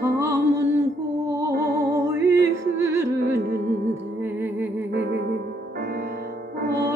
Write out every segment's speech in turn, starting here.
밤은 고이 흐르는데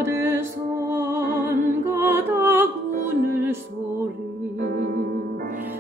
어디선가 다구는 소리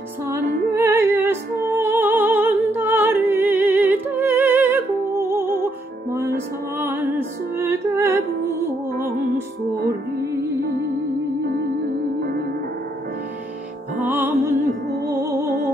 산 외에선 달이 되고 먼 산슬개 부엉 소리. 밤은 고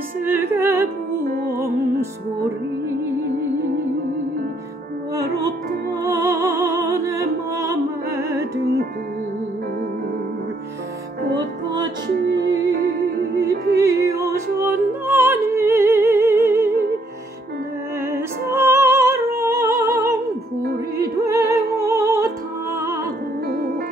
se che buon sorri Erottane ma me Pot pacis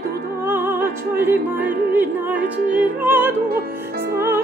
creduta ciò li maligna e girato sa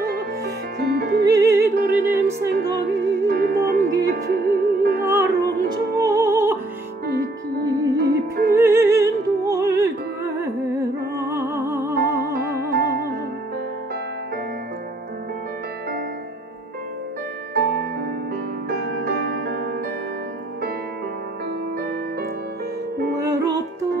외롭다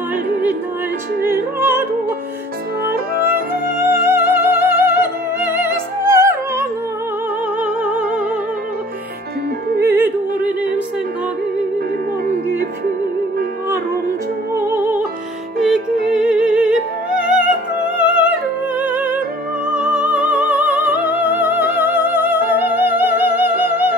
malina e girato